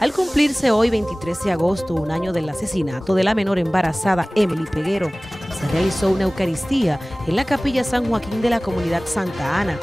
Al cumplirse hoy 23 de agosto un año del asesinato de la menor embarazada Emily Peguero, se realizó una Eucaristía en la capilla San Joaquín de la comunidad Santa Ana,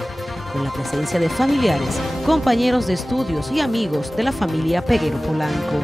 con la presencia de familiares, compañeros de estudios y amigos de la familia Peguero Polanco.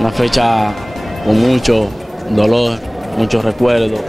Una fecha con mucho dolor, muchos recuerdos,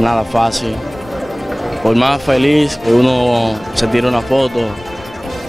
nada fácil. Por más feliz que uno se tire una foto,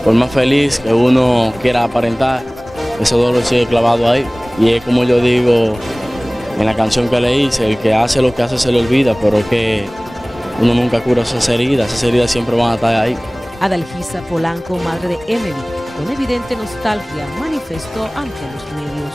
por más feliz que uno quiera aparentar, ese dolor sigue clavado ahí. Y es como yo digo en la canción que le hice, el que hace lo que hace se le olvida, pero es que uno nunca cura esas heridas, esas heridas siempre van a estar ahí. Adalgisa Polanco, madre de Emily, con evidente nostalgia, manifestó ante los medios.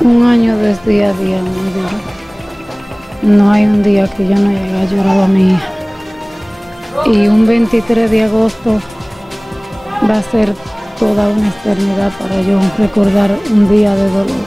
Un año desde día a día, muy duro. No hay un día que yo no haya llorado a mi hija. Y un 23 de agosto va a ser toda una eternidad para yo recordar un día de dolor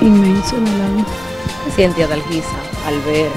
inmenso en el año. ¿Qué siente Adalgisa al ver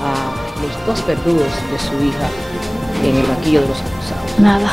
a los dos verdugos de su hija en el banquillo de los acusados? Nada.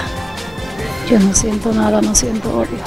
Yo no siento nada, no siento odio.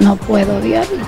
No puedo odiarlo.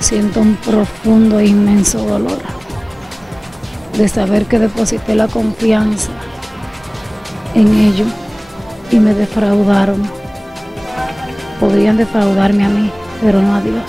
Siento un profundo e inmenso dolor de saber que deposité la confianza en ellos y me defraudaron. Podrían defraudarme a mí, pero no a Dios.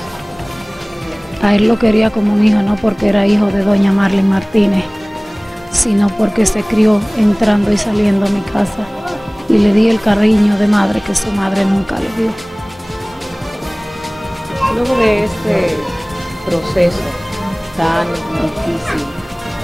A él lo quería como un hijo, no porque era hijo de doña Marlene Martínez, sino porque se crió entrando y saliendo a mi casa y le di el cariño de madre que su madre nunca le dio. Luego de este proceso tan difícil,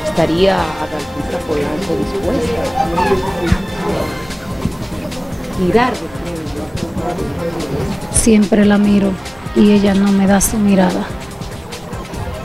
¿estaría Adalgisa Polanco dispuesta a mirar de? Siempre la miro y ella no me da su mirada.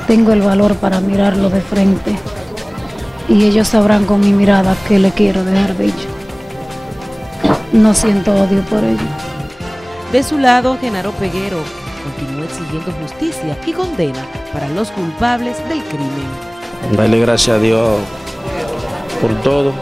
Tengo el valor para mirarlo de frente y ellos sabrán con mi mirada qué le quiero dejar dicho. No siento odio por ello. De su lado, Genaro Peguero continúa exigiendo justicia y condena para los culpables del crimen. Darle gracias a Dios por todo.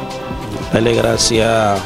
Darle gracias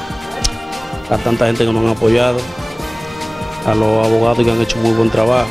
a tanta gente que nos han apoyado, a los abogados que han hecho muy buen trabajo.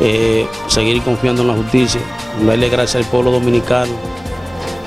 Eh, seguir confiando en la justicia. Darle gracias al pueblo dominicano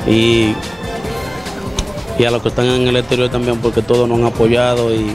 y, y a los que están en el exterior también porque todos nos han apoyado y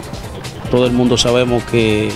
todo el mundo sabemos que,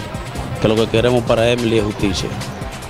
que lo que queremos para Emily es justicia.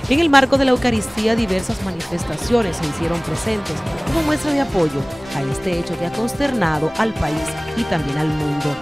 En el marco de la Eucaristía, diversas manifestaciones se hicieron presentes como muestra de apoyo a este hecho que ha consternado al país y también al mundo.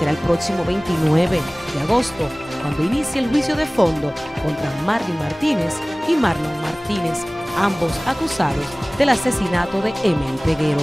Será el próximo 29 de agosto cuando inicie el juicio de fondo contra Marlon Martínez y Marlon Martínez, ambos acusados del asesinato de Emily Peguero.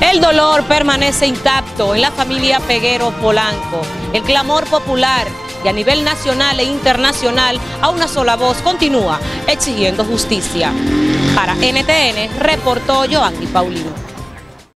El dolor permanece intacto en la familia Peguero Polanco. El clamor popular y a nivel nacional e internacional a una sola voz continúa exigiendo justicia. Para NTN reportó Joanny Paulino.